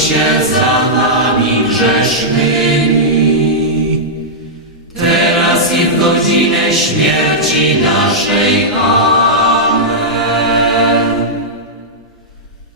się za nami grzesznymi, teraz i w godzinę śmierci naszej. Amen.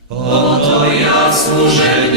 Oto ja, służebnica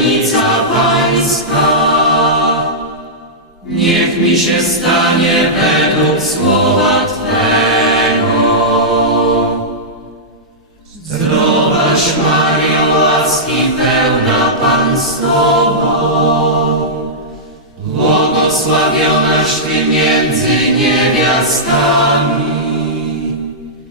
niewiastami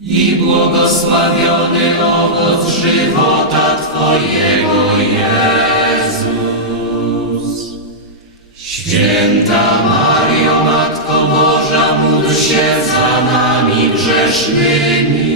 i błogosławiony owoc żywota Twojego Jezus. Święta Mario, Matko Boża, módl się za nami grzesznymi,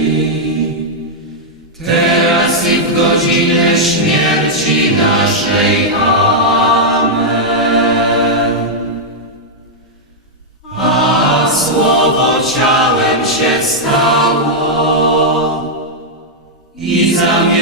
teraz i w godzinę śmierci naszej. Amen.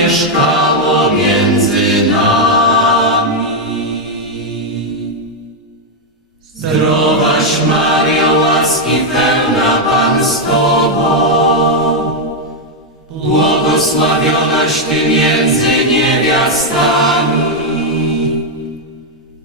Zamieszkało między nami. Zdrowaś Mario, łaski pełna Pan z Tobą, błogosławionaś Ty między niewiastami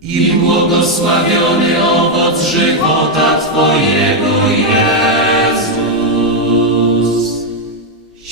i błogosławiony owoc żywota Twojego Jezus.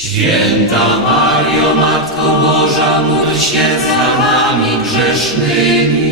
Święta Mario, Matko Boża, módl się za nami grzesznymi,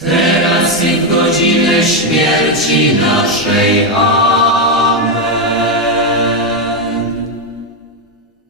teraz i w godzinę śmierci naszej. Amen.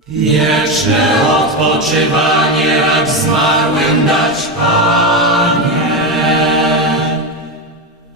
Wieczne odpoczywanie racz zmarłym dać, Panie,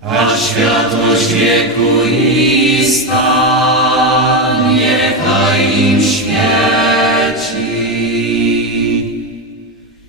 a światłość wieku i stan im świeci.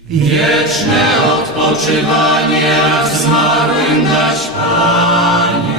Wieczne odpoczywanie racz zmarłym dać, Panie,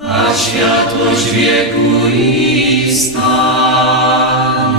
a światłość wieku i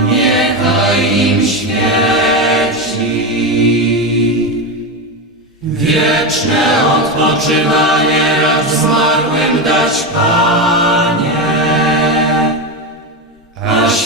niechaj im świeci. Wieczne odpoczywanie racz zmarłym dać, Panie,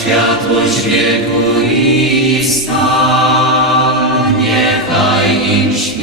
światłość wieku i stan niechaj im świeci.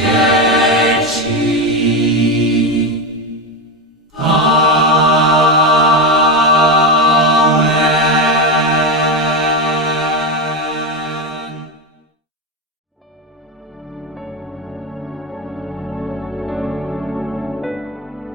Amen.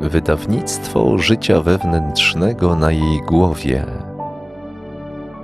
Wydawnictwo życia wewnętrznego na jej głowie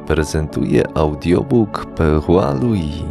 prezentuje audiobook Perroi Louis.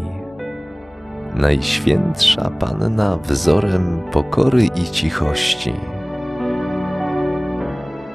Najświętsza Panna wzorem pokory i cichości.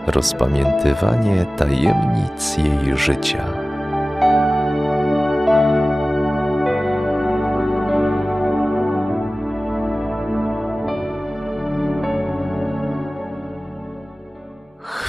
Rozpamiętywanie tajemnic jej życia.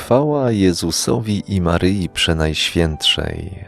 Chwała Jezusowi i Maryi Przenajświętszej.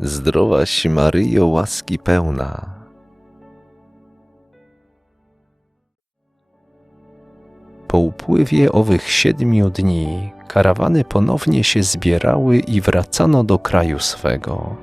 Zdrowaś Maryjo, łaski pełna. Po upływie owych siedmiu dni karawany ponownie się zbierały i wracano do kraju swego.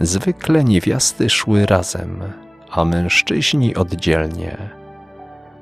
Zwykle niewiasty szły razem, a mężczyźni oddzielnie.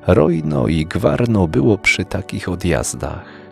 Rojno i gwarno było przy takich odjazdach.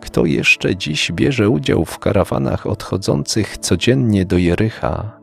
Kto jeszcze dziś bierze udział w karawanach odchodzących codziennie do Jericha,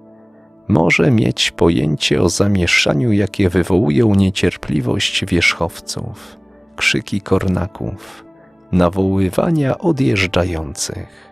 może mieć pojęcie o zamieszaniu, jakie wywołują niecierpliwość wierzchowców, krzyki kornaków, nawoływania odjeżdżających.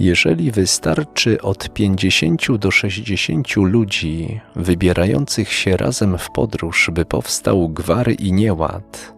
Jeżeli wystarczy od 50 do 60 ludzi wybierających się razem w podróż, by powstał gwar i nieład,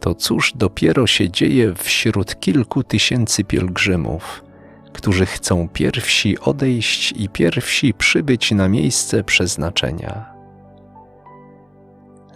to cóż dopiero się dzieje wśród kilku tysięcy pielgrzymów, którzy chcą pierwsi odejść i pierwsi przybyć na miejsce przeznaczenia.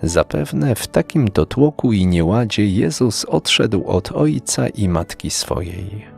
Zapewne w takim dotłoku i nieładzie Jezus odszedł od Ojca i Matki swojej.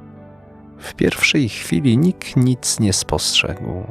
W pierwszej chwili nikt nic nie spostrzegł.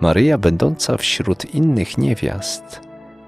Maryja, będąca wśród innych niewiast,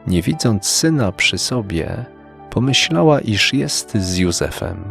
nie widząc syna przy sobie, pomyślała, iż jest z Józefem.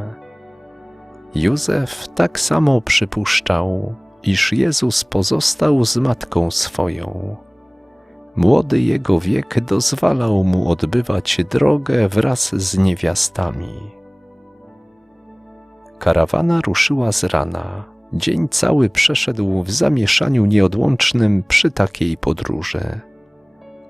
Józef tak samo przypuszczał, iż Jezus pozostał z matką swoją. Młody jego wiek dozwalał mu odbywać drogę wraz z niewiastami. Karawana ruszyła z rana. Dzień cały przeszedł w zamieszaniu nieodłącznym przy takiej podróży.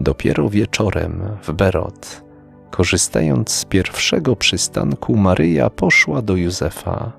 Dopiero wieczorem w Berot, korzystając z pierwszego przystanku, Maryja poszła do Józefa.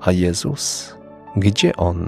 A Jezus, gdzie on?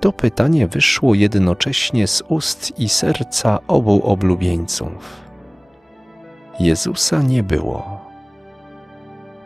To pytanie wyszło jednocześnie z ust i serca obu oblubieńców. Jezusa nie było.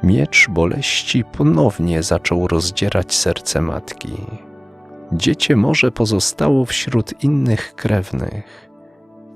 Miecz boleści ponownie zaczął rozdzierać serce matki. Dziecię może pozostało wśród innych krewnych.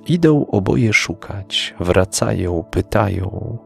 Idą oboje szukać, wracają, pytają.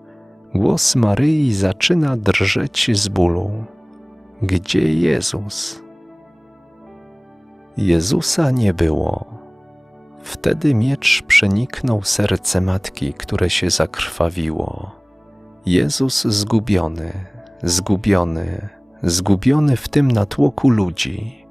Głos Maryi zaczyna drżeć z bólu. Gdzie Jezus? Jezusa nie było. Wtedy miecz przeniknął serce matki, które się zakrwawiło. Jezus zgubiony, zgubiony, zgubiony w tym natłoku ludzi.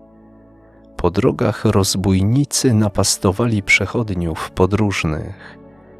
Po drogach rozbójnicy napastowali przechodniów podróżnych.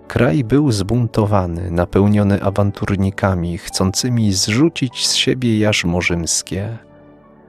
Kraj był zbuntowany, napełniony awanturnikami chcącymi zrzucić z siebie jarzmo rzymskie,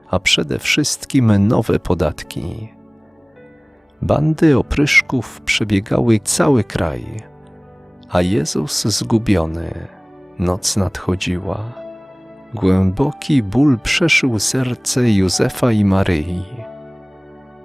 a przede wszystkim nowe podatki. Bandy opryszków przebiegały cały kraj, a Jezus zgubiony. Noc nadchodziła. Głęboki ból przeszył serce Józefa i Maryi.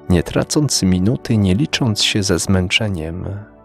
Nie tracąc minuty, nie licząc się ze zmęczeniem,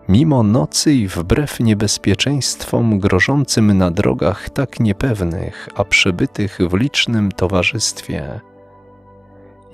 mimo nocy i wbrew niebezpieczeństwom grożącym na drogach tak niepewnych, a przebytych w licznym towarzystwie,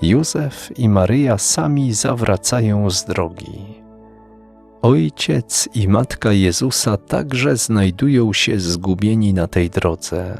Józef i Maryja sami zawracają z drogi. Ojciec i matka Jezusa także znajdują się zgubieni na tej drodze,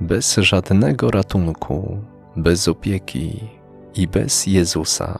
bez żadnego ratunku, bez opieki i bez Jezusa.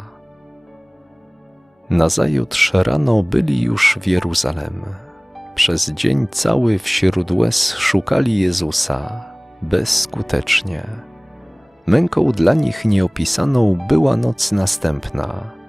Nazajutrz rano byli już w Jeruzalem. Przez dzień cały wśród łez szukali Jezusa, bezskutecznie. Męką dla nich nieopisaną była noc następna.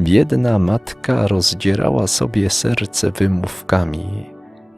Biedna matka rozdzierała sobie serce wymówkami,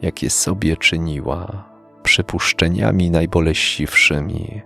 jakie sobie czyniła, przypuszczeniami najboleściwszymi.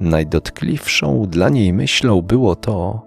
Najdotkliwszą dla niej myślą było to,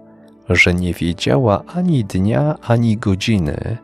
że nie wiedziała ani dnia, ani godziny,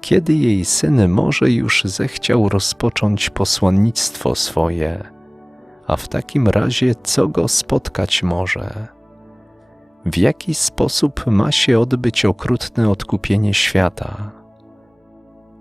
kiedy jej syn może już zechciał rozpocząć posłannictwo swoje, a w takim razie co go spotkać może w jaki sposób ma się odbyć okrutne odkupienie świata.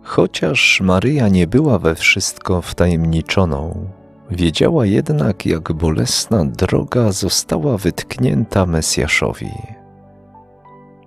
Chociaż Maryja nie była we wszystko wtajemniczoną, wiedziała jednak, jak bolesna droga została wytknięta Mesjaszowi.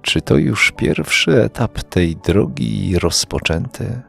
Czy to już pierwszy etap tej drogi rozpoczęty?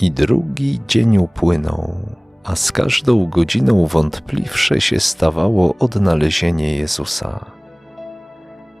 I drugi dzień upłynął a z każdą godziną wątpliwsze się stawało odnalezienie Jezusa.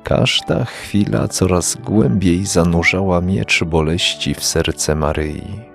Każda chwila coraz głębiej zanurzała miecz boleści w serce Maryi.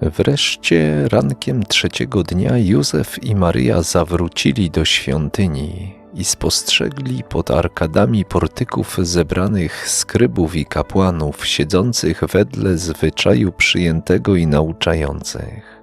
Wreszcie rankiem trzeciego dnia Józef i Maryja zawrócili do świątyni i spostrzegli pod arkadami portyków zebranych skrybów i kapłanów siedzących wedle zwyczaju przyjętego i nauczających.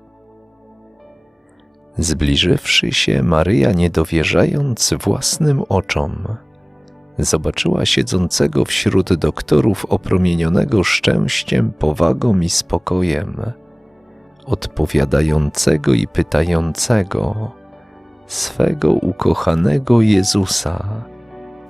Zbliżywszy się, Maryja, nie dowierzając własnym oczom, zobaczyła siedzącego wśród doktorów opromienionego szczęściem, powagą i spokojem, odpowiadającego i pytającego, swego ukochanego Jezusa,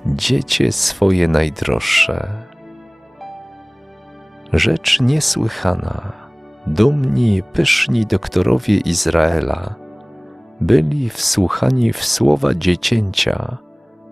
dziecię swoje najdroższe. Rzecz niesłychana, dumni, pyszni doktorowie Izraela byli wsłuchani w słowa dziecięcia,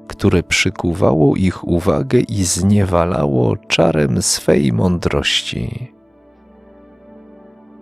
które przykuwało ich uwagę i zniewalało czarem swej mądrości.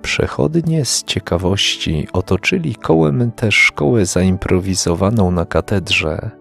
Przechodnie z ciekawości otoczyli kołem tę szkołę zaimprowizowaną na katedrze,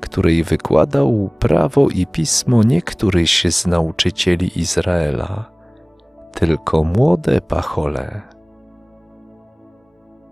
której wykładał prawo i pismo nie któryś z nauczycieli Izraela, tylko młode pachole.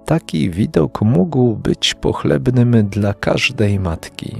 Taki widok mógł być pochlebnym dla każdej matki.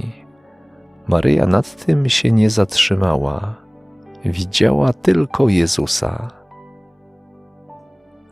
Maryja nad tym się nie zatrzymała. Widziała tylko Jezusa.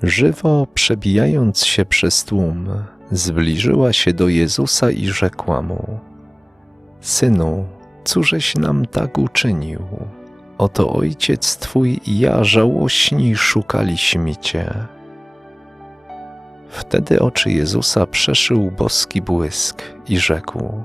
Żywo przebijając się przez tłum, zbliżyła się do Jezusa i rzekła mu: Synu, cóżeś nam tak uczynił? Oto ojciec twój i ja żałośni szukaliśmy cię. Wtedy oczy Jezusa przeszył boski błysk i rzekł: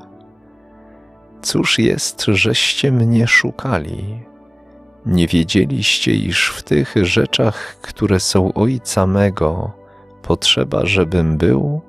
Cóż jest, żeście mnie szukali? Nie wiedzieliście, iż w tych rzeczach, które są Ojca mego, potrzeba, żebym był?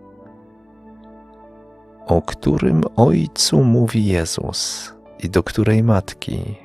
O którym Ojcu mówi Jezus i do której matki?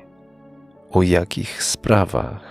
O jakich sprawach?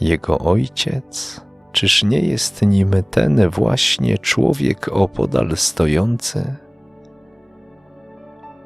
Jego Ojciec? Czyż nie jest nim ten właśnie człowiek opodal stojący?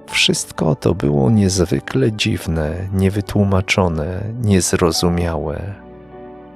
Wszystko to było niezwykle dziwne, niewytłumaczone, niezrozumiałe.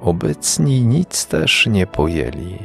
Obecni nic też nie pojęli.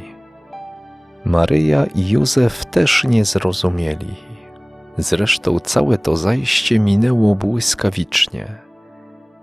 Maryja i Józef też nie zrozumieli. Zresztą całe to zajście minęło błyskawicznie.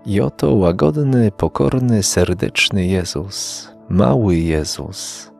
I oto łagodny, pokorny, serdeczny Jezus, mały Jezus,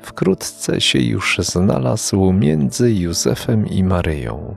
wkrótce się już znalazł między Józefem i Maryją.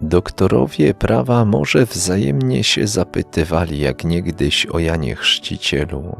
Doktorowie prawa może wzajemnie się zapytywali jak niegdyś o Janie Chrzcicielu.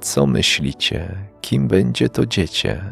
Co myślicie, kim będzie to dziecię?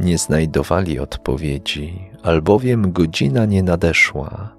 Nie znajdowali odpowiedzi, albowiem godzina nie nadeszła.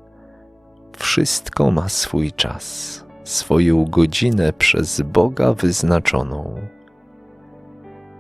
Wszystko ma swój czas, swoją godzinę przez Boga wyznaczoną.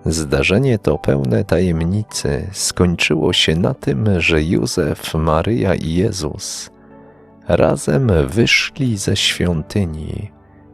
Zdarzenie to pełne tajemnicy skończyło się na tym, że Józef, Maryja i Jezus razem wyszli ze świątyni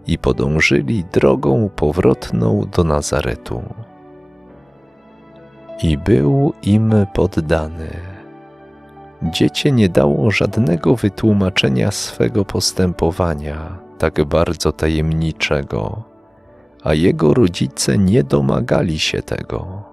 i podążyli drogą powrotną do Nazaretu. I był im poddany. Dziecię nie dało żadnego wytłumaczenia swego postępowania, tak bardzo tajemniczego a jego rodzice nie domagali się tego.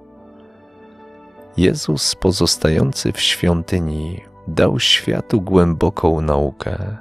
Jezus, pozostający w świątyni, dał światu głęboką naukę.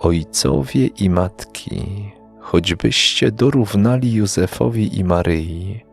Ojcowie i matki, choćbyście dorównali Józefowi i Maryi,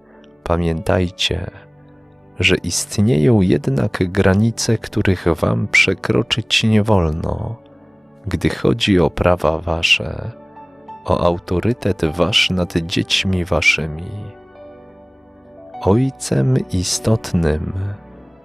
pamiętajcie, że istnieją jednak granice, których wam przekroczyć nie wolno, gdy chodzi o prawa wasze o autorytet wasz nad dziećmi waszymi. Ojcem istotnym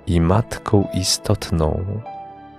i matką istotną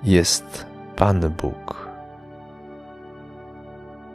jest Pan Bóg.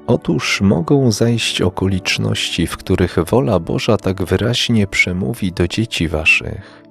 Otóż mogą zajść okoliczności, w których wola Boża tak wyraźnie przemówi do dzieci waszych,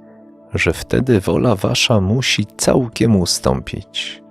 że wtedy wola wasza musi całkiem ustąpić.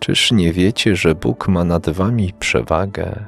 Czyż nie wiecie, że Bóg ma nad wami przewagę?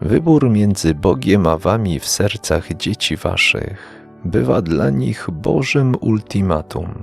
Wybór między Bogiem a wami w sercach dzieci waszych bywa dla nich Bożym ultimatum.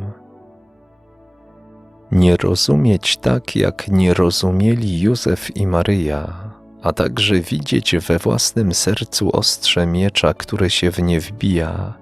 Nie rozumieć tak, jak nie rozumieli Józef i Maryja, a także widzieć we własnym sercu ostrze miecza, które się w nie wbija,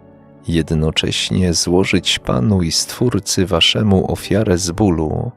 jednocześnie złożyć Panu i Stwórcy waszemu ofiarę z bólu,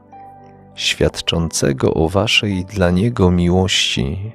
świadczącego o waszej dla Niego miłości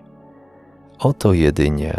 Oto jedynie,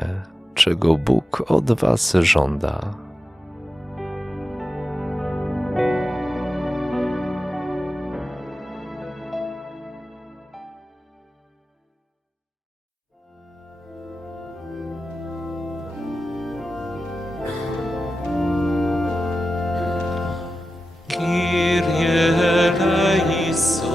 czego Bóg od Was żąda.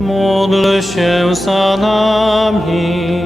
Módl się za nami.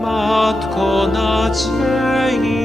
Matko nadziei,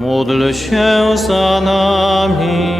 Módl się za nami.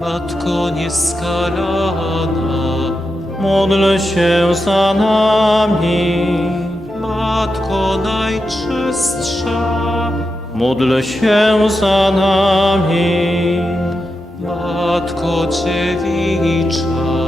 Matko nieskalana, Módl się za nami. Matko najczystsza, Módl się za nami. Matko dziewicza,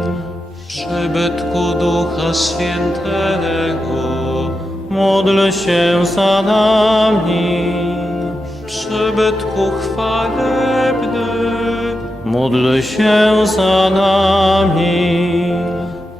Przybytku Ducha Świętego, Módl się za nami. przybytku chwalebny, Módl się za nami.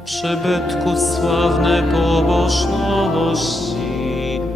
przybytku sławnej pobożności,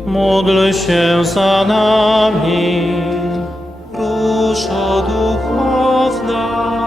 Módl się za nami. różo duchowna,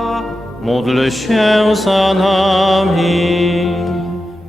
Módl się za nami.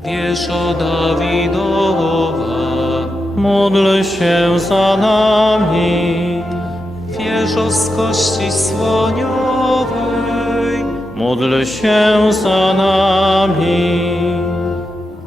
wieżo Dawidowa, Módl się za nami. wieżo z kości słoniowej, Módl się za nami.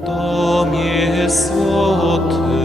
domie złoty,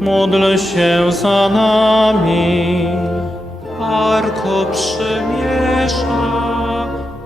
Módl się za nami. Arko przymierza,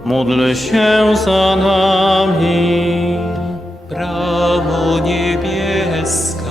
módl się za nami. Bramo niebieska,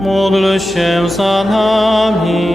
Módl się za nami.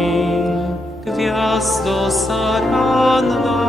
gwiazdo zaranna,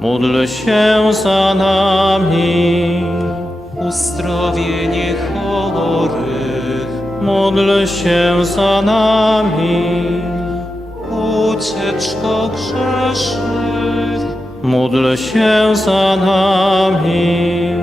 Módl się za nami. uzdrowienie chorych, Módl się za nami. ucieczko grzesznych, Módl się za nami.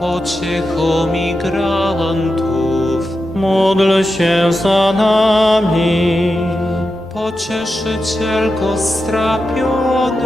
pociecho migrantów, Módl się za nami. pocieszycielko strapionych,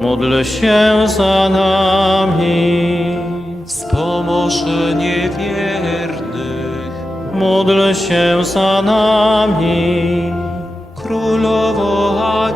Módl się za nami. wspomoże niewiernych, Módl się za nami. królowo aniołów,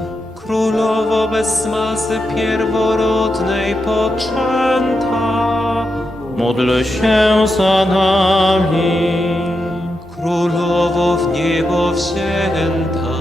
Królowo bez mazy pierworodnej poczęta, Módl się za nami. królowo w niebo wzięta,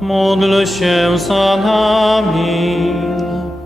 Módl się za nami.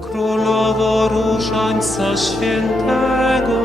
królowo różańca świętego,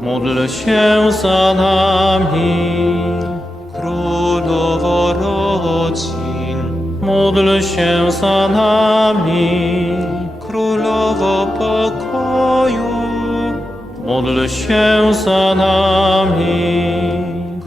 Módl się za nami. królowo rodzin, Módl się za nami. królowo pokoju, Módl się za nami.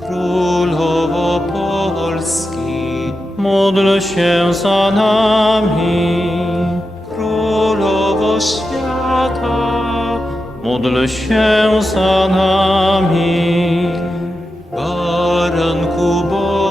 królowo Polski, Módl się za nami. królowo świata, Módl się za nami. baranku Boży,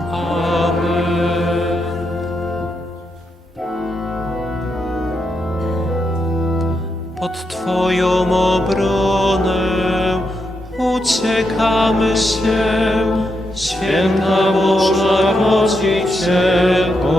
Pod Twoją obronę. Uciekamy się, Święta Boża Rodzicielko,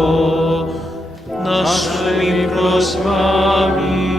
naszymi prośbami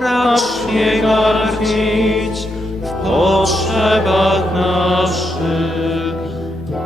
racz nie gardzić w potrzebach naszych,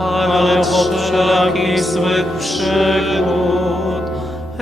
ale od wszelakich złych przygód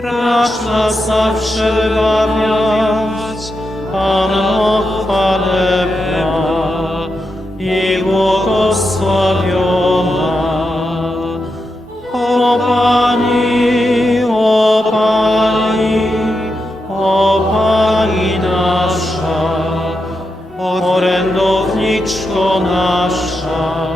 racz nas zawsze bawiać, Panno chwalebna i błogosławiona. O Panie,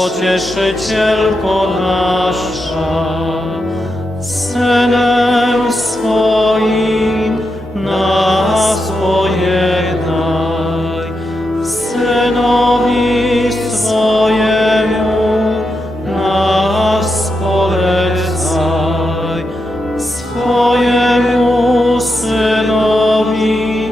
Pocieszycielko nasza.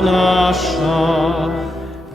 Nasza,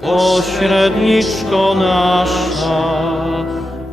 pośredniczko nasza,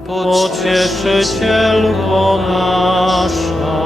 pocieszycielko nasza.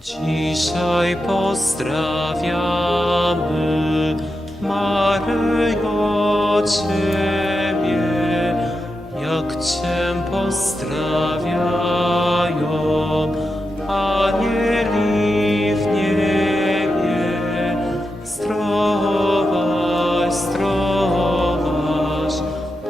Dzisiaj pozdrawiamy. Ciebie, jak Cię pozdrawiają anieli w niebie. Zdrowaś, zdrowaś,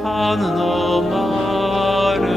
Panno Maryjo,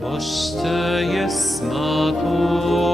boś Ty jest Matką,